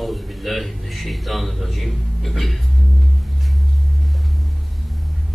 أعوذ بالله من الشيطان الرجيم.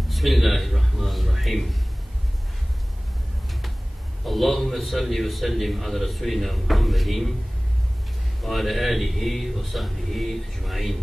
بسم الله الرحمن الرحيم. اللهم صل وسلم على رسولنا محمد وعلى آله وصحبه أجمعين.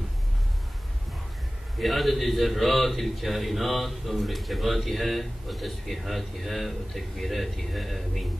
بعدد ذرات الكائنات ومركباتها وتسبيحاتها وتكبيراتها آمين.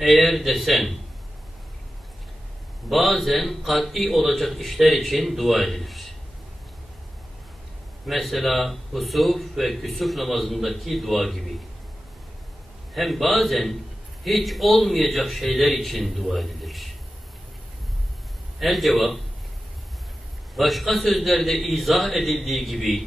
Eğer desen bazen kat'i olacak işler için dua edilir. Mesela husuf ve küsuf namazındaki dua gibi. Hem bazen hiç olmayacak şeyler için dua edilir. El cevap başka sözlerde izah edildiği gibi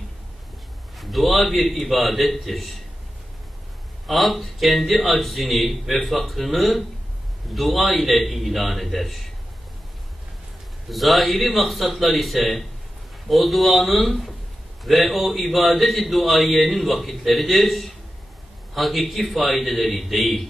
dua bir ibadettir. Abd kendi aczini ve fakrını dua ile ilan eder. Zahiri maksatlar ise o duanın ve o ibadet-i duayiyenin vakitleridir. Hakiki faydeleri değil.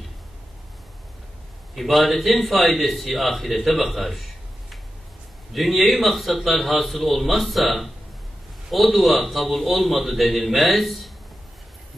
İbadetin faydası ahirete bakar. Dünyevi maksatlar hasıl olmazsa o dua kabul olmadı denilmez.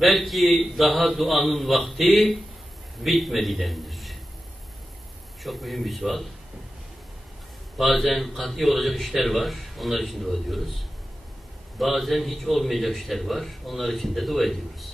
Belki daha duanın vakti bitmedi denilir. Çok mühim bir sual. Bazen kat'i olacak işler var. Onlar için dua ediyoruz. Bazen hiç olmayacak işler var. Onlar için de dua ediyoruz.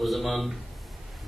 O zaman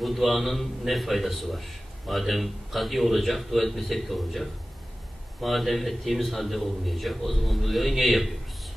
bu duanın ne faydası var? Madem kat'i olacak, dua etmesek de olacak. Madem ettiğimiz halde olmayacak, o zaman bu duayı niye yapıyoruz?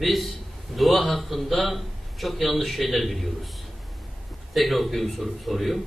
Biz dua hakkında çok yanlış şeyler biliyoruz. Tekrar okuyayım sor soruyu.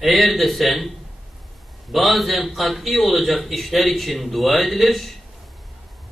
Eğer de sen bazen kat'i olacak işler için dua edilir,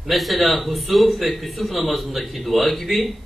mesela husuf ve küsuf namazındaki dua gibi,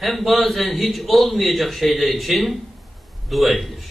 hem bazen hiç olmayacak şeyler için dua edilir.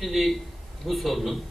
Şimdi bu sorunun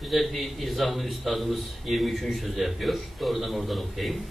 güzel bir izahını üstadımız 23. sözde yapıyor. Doğrudan oradan okuyayım.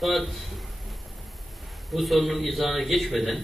Fakat bu sorunun izahına geçmeden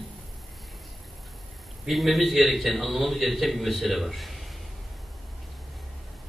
bilmemiz gereken, anlamamız gereken bir mesele var.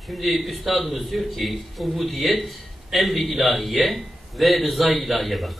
Şimdi üstadımız diyor ki ubudiyet emri ilahiye ve rıza ilahiye bakar.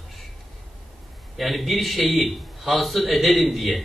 Yani bir şeyi hasıl edelim diye,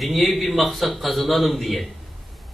dünyevi bir maksat kazanalım diye,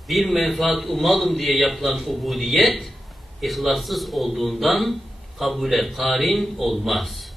bir menfaat umalım diye yapılan ubudiyet ihlassız olduğundan kabule karin olmaz.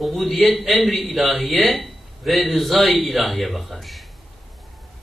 Ubudiyet emri ilahiye ve rızayı ilahiye bakar.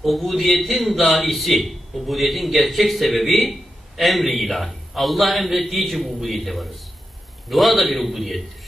Ubudiyetin daisi, ubudiyetin gerçek sebebi emri ilahi. Allah emrettiği için ubudiyete varız. Dua da bir ubudiyettir.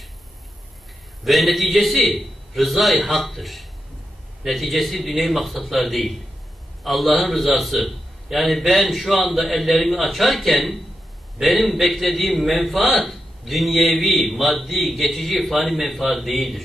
Ve neticesi rızayı haktır. Neticesi dünyevi maksatlar değil. Allah'ın rızası. Yani ben şu anda ellerimi açarken benim beklediğim menfaat dünyevi, maddi, geçici, fani menfaat değildir.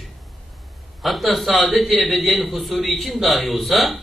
Hatta saadet-i ebediyenin husulü için dahi olsa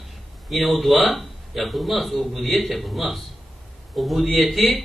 yine o dua yapılmaz. O ubudiyet yapılmaz. Ubudiyeti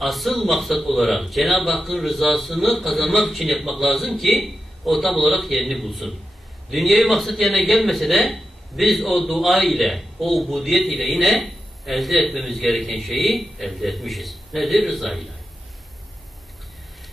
asıl maksat olarak Cenab-ı Hakk'ın rızasını kazanmak için yapmak lazım ki o tam olarak yerini bulsun. Dünyevi maksat yerine gelmese de biz o dua ile, o ubudiyet ile yine elde etmemiz gereken şeyi elde etmişiz. Nedir? Rıza ilahi.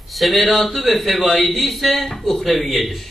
Semeratı ve fevaidi ise uhreviyedir.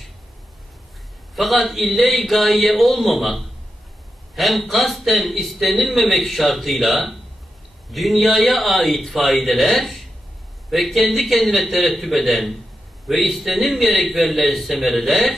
Fakat ille-i gaye olmamak, hem kasten istenilmemek şartıyla dünyaya ait faydeler ve kendi kendine terettüp eden ve istenilmeyerek verilen semereler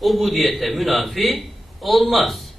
ubudiyete münafi olmaz.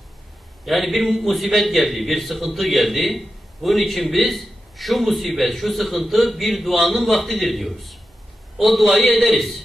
Yani bir musibet geldi, bir sıkıntı geldi. Bunun için biz şu musibet, şu sıkıntı bir duanın vaktidir diyoruz. O duayı ederiz.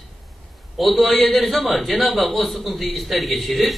O duayı ederiz ama Cenab-ı Hak o sıkıntıyı ister geçirir,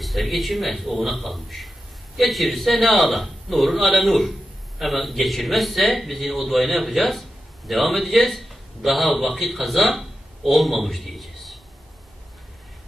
ister geçirmez. O ona kalmış. Geçirirse ne ala? Nurun ala nur. Hemen geçirmezse biz yine o duayı ne yapacağız? Devam edeceğiz. Daha vakit kaza olmamış diyeceğiz.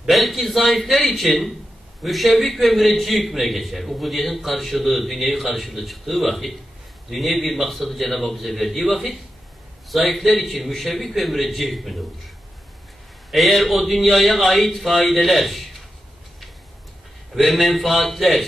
Belki zayıflar için müşevvik ve mürecci hükmüne geçer. Ubudiyetin karşılığı, dünyevi karşılığı çıktığı vakit, dünyevi bir maksadı Cenab-ı bize verdiği vakit, zayıflar için müşevvik ve mürecci hükmünde olur. Eğer o dünyaya ait faydeler ve menfaatler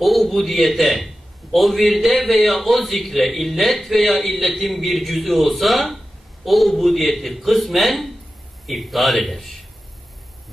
o ubudiyete o virde veya o zikre illet veya illetin bir cüzü olsa o ubudiyeti kısmen iptal eder.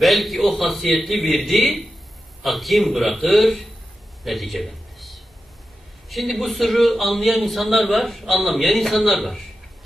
Belki o hasiyetli virdi hakim bırakır, netice vermez. Şimdi bu sırrı anlayan insanlar var, anlamayan insanlar var.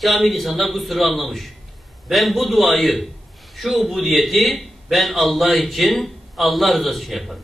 Kamil insanlar bu sırrı anlamış. Ben bu duayı, şu ubudiyeti ben Allah için, Allah rızası için yaparım.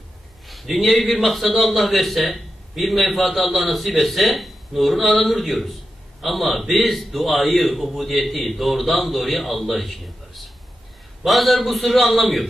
Dünyevi bir maksadı Allah verse, bir menfaat Allah nasip etse nurun aranır diyoruz. Ama biz duayı, ubudiyeti doğrudan doğruya Allah için yaparız. Bazıları bu sırrı anlamıyor.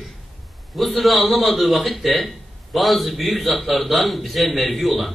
Bu sırrı anlamadığı vakitte bazı büyük zatlardan bize mervi olan,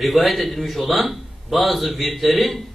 rivayet edilmiş olan bazı virtlerin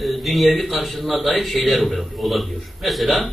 e, dünyevi karşılığına dair şeyler olabiliyor. Mesela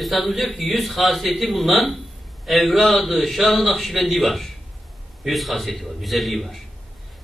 Üstadımız diyor ki yüz hasiyeti bulunan evradı şah nakşibendi var. Yüz hasiyeti var, güzelliği var.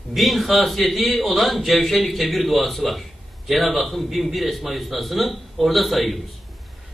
Bin hasiyeti olan Cevşen-i Kebir duası var. Cenab-ı Hakk'ın bin bir esma hüsnasını orada sayıyoruz.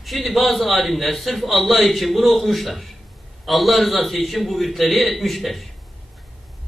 Şimdi bazı alimler sırf Allah için bunu okumuşlar. Allah rızası için bu virtleri etmişler.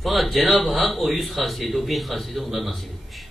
Fakat Cenab-ı Hak o yüz hasiyeti, o bin hasiyeti onlara nasip etmiş.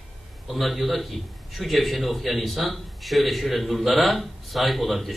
Onlar diyorlar ki şu cevşeni okuyan insan şöyle şöyle nurlara sahip olabilir.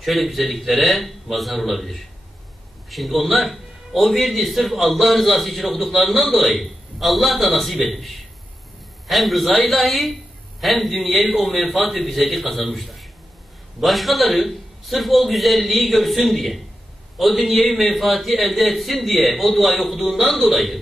Şöyle güzelliklere mazhar olabilir. Şimdi onlar o virdi sırf Allah rızası için okuduklarından dolayı Allah da nasip etmiş. Hem rıza ilahi hem dünyevi o menfaat ve güzellik kazanmışlar. Başkaları sırf o güzelliği görsün diye, o dünyevi menfaati elde etsin diye o duayı okuduğundan dolayı,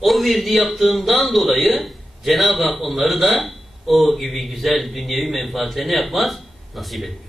o virdi yaptığından dolayı Cenab-ı Hak onları da o gibi güzel dünyevi menfaatlerine yapmaz? Nasip etmiyor.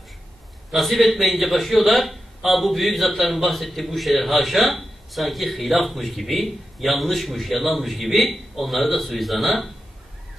Nasip etmeyince başlıyorlar, ha bu büyük zatların bahsettiği bu şeyler haşa, sanki hilafmış gibi, yanlışmış, yalanmış gibi onları da suizana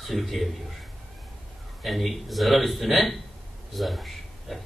sürükleyebiliyor. Yani zarar üstüne zarar. Evet.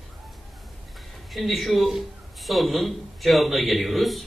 Şimdi şu sorunun cevabına geliyoruz.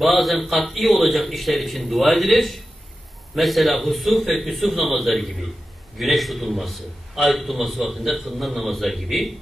Bazen kat'i olacak işler için dua edilir. Mesela husuf ve küsuf namazları gibi, güneş tutulması, ay tutulması vaktinde kılınan namazlar gibi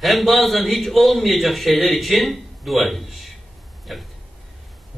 hem bazen hiç olmayacak şeyler için dua edilir.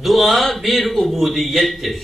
Dua bir ubudiyettir.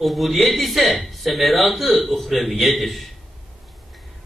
Ubudiyet ise semeratı uhreviyedir.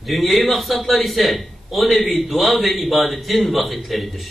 Dünyevi maksatlar ise o nevi dua ve ibadetin vakitleridir.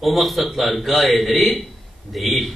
O maksatlar gayeleri değil.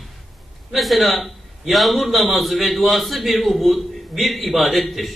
Mesela yağmur namazı ve duası bir ubud, bir ibadettir.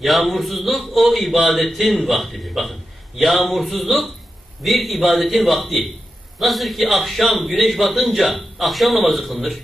Yağmursuzluk o ibadetin vaktidir. Bakın yağmursuzluk bir ibadetin vakti. Nasıl ki akşam güneş batınca akşam namazı kılınır.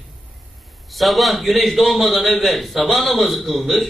Sabah güneş doğmadan evvel sabah namazı kılınır.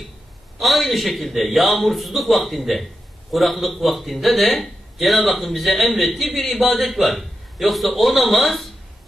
Aynı şekilde yağmursuzluk vaktinde, kuraklık vaktinde de Cenab-ı Hakk'ın bize emrettiği bir ibadet var. Yoksa o namaz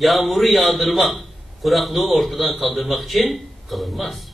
yağmuru yağdırmak, kuraklığı ortadan kaldırmak için kılınmaz.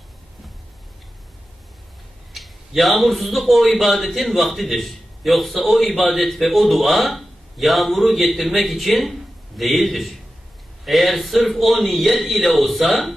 Yağmursuzluk o ibadetin vaktidir. Yoksa o ibadet ve o dua yağmuru getirmek için değildir. Eğer sırf o niyet ile olsa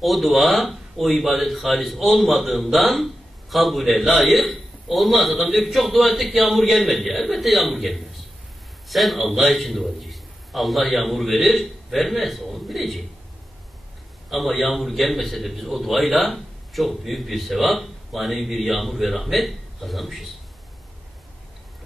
o dua, o ibadet halis olmadığından kabule layık olmaz. Adam diyor ki çok dua ettik yağmur gelmedi. Elbette yağmur gelmez. Sen Allah için dua edeceksin. Allah yağmur verir, vermez. Onu bileceğim. Ama yağmur gelmese de biz o duayla çok büyük bir sevap, manevi bir yağmur ve rahmet kazanmışız.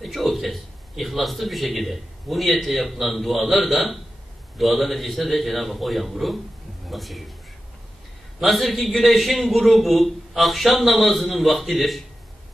Ve çoğu kez ihlaslı bir şekilde bu niyetle yapılan dualar da dualar neticesinde de Cenab-ı Hak o yağmuru nasip ediyor. Nasıl ki güneşin grubu akşam namazının vaktidir.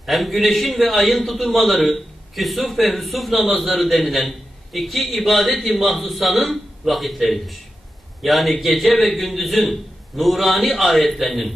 Hem güneşin ve ayın tutulmaları küsuf ve hüsuf namazları denilen iki ibadet-i mahsusanın vakitleridir. Yani gece ve gündüzün nurani ayetlerinin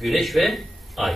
güneş ve ay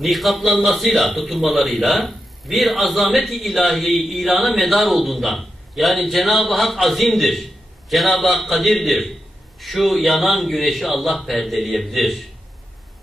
nikaplanmasıyla, tutulmalarıyla bir azameti ilahiyeyi ilana medar olduğundan yani Cenab-ı Hak azimdir, Cenab-ı Hak kadirdir. Şu yanan güneşi Allah perdeleyebilir.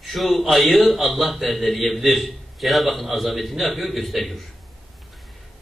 Şu ayı Allah perdeleyebilir. Cenab-ı Hakk'ın azametini yapıyor? Gösteriyor.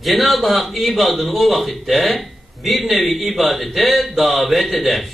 Cenab-ı Hak ibadını o vakitte bir nevi ibadete davet eder.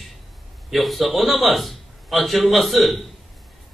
Yoksa o namaz açılması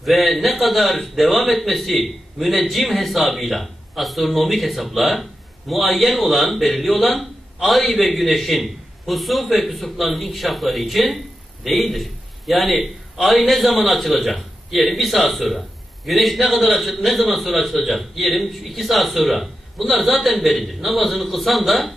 ve ne kadar devam etmesi müneccim hesabıyla astronomik hesapla muayyen olan, belirli olan ay ve güneşin husuf ve kusufların inkişafları için değildir. Yani ay ne zaman açılacak? Diyelim bir saat sonra. Güneş ne kadar açıl, ne zaman sonra açılacak? Diyelim iki saat sonra. Bunlar zaten bellidir. Namazını kılsan da,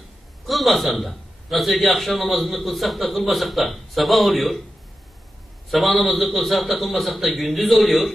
kılmasan da. Nasıl ki akşam namazını kılsak da, kılmasak da sabah oluyor. Sabah namazını kılsak da, kılmasak da gündüz oluyor.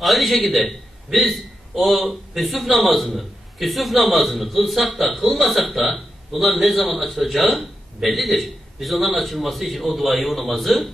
Aynı şekilde biz o fesuf namazını, küsuf namazını kılsak da, kılmasak da bunlar ne zaman açılacağı bellidir. Biz onların açılması için o duayı, o namazı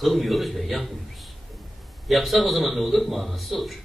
kılmıyoruz ve yapmıyoruz. Yapsak o zaman ne olur? Manasız olur.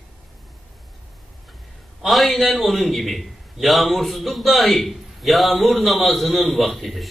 Aynen onun gibi yağmursuzluk dahi yağmur namazının vaktidir.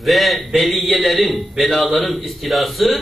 Ve beliyelerin, belaların istilası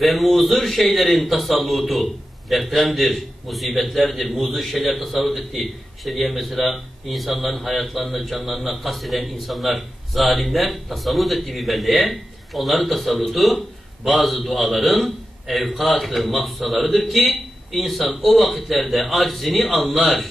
ve muzır şeylerin tasallutu, depremdir, musibetlerdir, muzır şeyler tasallut ettiği, işte diye mesela insanların hayatlarına, canlarına kasteden insanlar, zalimler tasallut ettiği bir beldeye, onların tasallutu bazı duaların evkat-ı mahsusalarıdır ki insan o vakitlerde aczini anlar.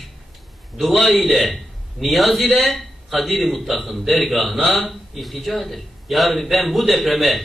Dua ile, niyaz ile Kadir-i Mutlak'ın dergahına iltica eder. Ya Rabbi ben bu depreme,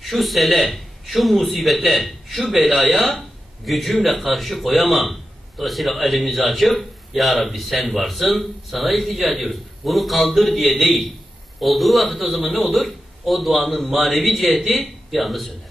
şu sele, şu musibete, şu belaya gücümle karşı koyamam. Dolayısıyla elimizi açıp Ya Rabbi sen varsın, sana iltica ediyoruz. Bunu kaldır diye değil. Olduğu vakit o zaman ne olur? O duanın manevi ciheti bir anda söner.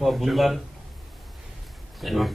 Ama bunlar Yani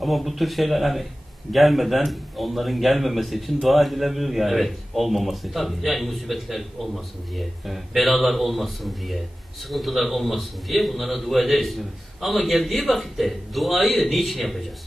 ama bu tür şeyler hani gelmeden onların gelmemesi için dua edilebilir yani. Evet. Olmaması için. Tabii yani musibetler olmasın diye, Evet. belalar olmasın diye, sıkıntılar olmasın diye bunlara dua ederiz. Evet. Ama geldiği vakitte duayı niçin yapacağız?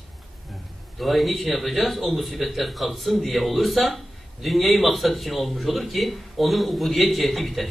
Evet. Duayı niçin yapacağız? O musibetler kalksın diye olursa dünyayı maksat için olmuş olur ki onun ubudiyet ciheti biter.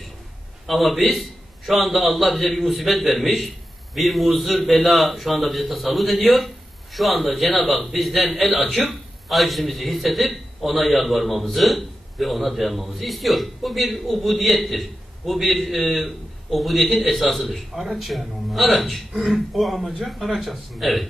Ama biz şu anda Allah bize bir musibet vermiş, bir muzır bela şu anda bize tasallut ediyor. Şu anda Cenab-ı Hak bizden el açıp acizimizi hissedip ona yalvarmamızı ve ona dayanmamızı istiyor. Bu bir ubudiyettir. Bu bir e, ubudiyetin esasıdır. Araç yani onlar. Araç. o amaca araç aslında. Evet.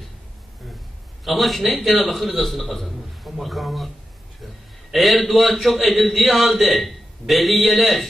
Evet. Amaç ne? Cenab-ı Hakk'ın rızasını kazanmak. O makama şey. Eğer dua çok edildiği halde beliyeler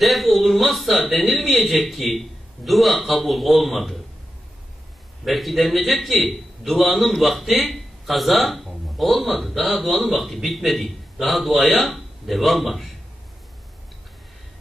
def olunmazsa denilmeyecek ki dua kabul olmadı. Belki denilecek ki duanın vakti kaza Olmadı. Daha duanın vakti bitmedi. Daha duaya devam var.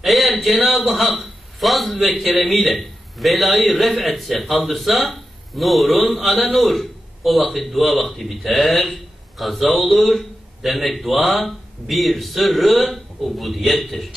Eğer Cenab-ı Hak fazl ve keremiyle belayı ref etse, kaldırsa nurun ala nur. O vakit dua vakti biter, kaza olur. Demek dua bir sırrı ubudiyettir.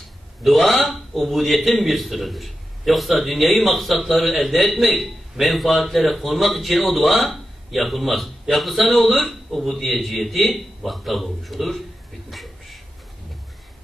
Dua ubudiyetin bir sırrıdır. Yoksa dünyayı maksatları elde etmek, menfaatlere konmak için o dua yapılmaz. Yapılsa ne olur? Ubudiyet ciheti battal olmuş olur, bitmiş olur.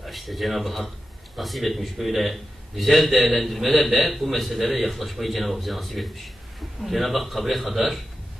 Ya İşte Cenab-ı Hak nasip etmiş böyle güzel değerlendirmelerle bu meselelere yaklaşmayı Cenab-ı Hak bize nasip etmiş. Cenab-ı Hak kabre kadar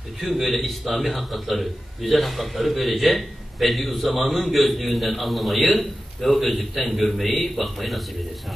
bütün böyle İslami hakikatları, güzel hakikatları böylece Bediüzzaman'ın gözlüğünden anlamayı ve o gözlükten görmeyi, bakmayı nasip edersin.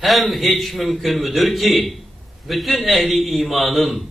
Hem hiç mümkün müdür ki bütün ehli imanın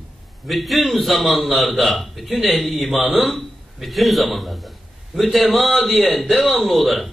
bütün zamanlarda, bütün ehli imanın bütün zamanlarda mütemadiyen devamlı olarak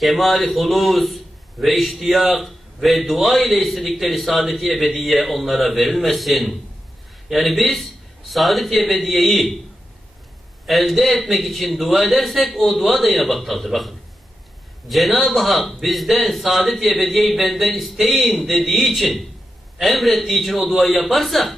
kemali hulus ve iştiyak ve dua ile istedikleri saadeti ebediye onlara verilmesin. Yani biz saadet-i ebediyeyi elde etmek için dua edersek o dua da yine battaldır. Bakın. Cenab-ı Hak bizden saadet-i ebediyeyi benden isteyin dediği için emrettiği için o duayı yaparsak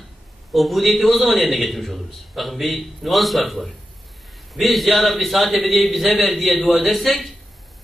o budiyeti o zaman yerine getirmiş oluruz. Bakın bir nüans farkı var. Biz Ya Rabbi saadet ebediyeyi bize ver diye dua edersek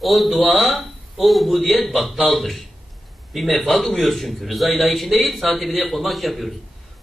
o dua, o ubudiyet battaldır. Bir menfaat umuyoruz çünkü. Rıza ilahi için değil, saadet ebediye olmak için yapıyoruz.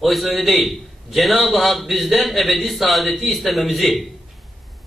Oysa öyle değil. Cenab-ı Hak bizden ebedi saadeti istememizi,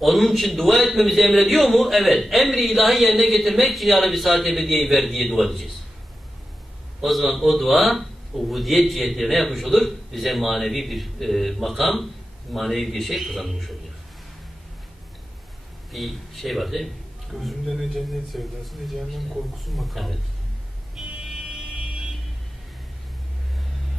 onun için dua etmemizi emrediyor mu? Evet. Emri ilahi yerine getirmek için Ya Rabbi saat ebediyeyi ver diye dua edeceğiz. O zaman o dua ubudiyet cihetleri ne yapmış olur? Bize manevi bir e, makam, manevi bir şey kazanmış oluyor. Bir şey var değil mi? Gözümde ne cennet sevdası ne cehennem korkusu makamı. Evet.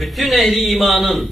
Bütün ehli imanın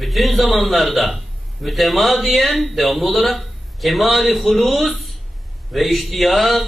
bütün zamanlarda mütemadiyen devamlı olarak kemali hulus ve iştiyak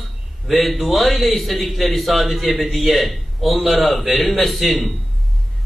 ve dua ile istedikleri saadet ebediye onlara verilmesin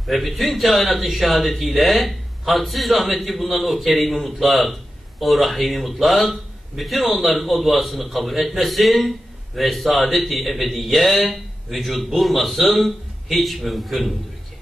ve bütün kainatın şehadetiyle hadsiz rahmetli bulunan o kerimi mutlak, o rahimi mutlak, bütün onların o duasını kabul etmesin ve saadeti ebediye vücut bulmasın hiç mümkün müdür ki?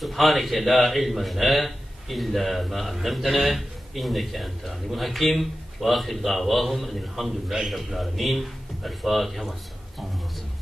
Subhaneke la ilme lena illa ma allamtena inneke ente alimul hakim ve ahir davahum enilhamdülillahi rabbil alemin. El Fatiha. Anladım.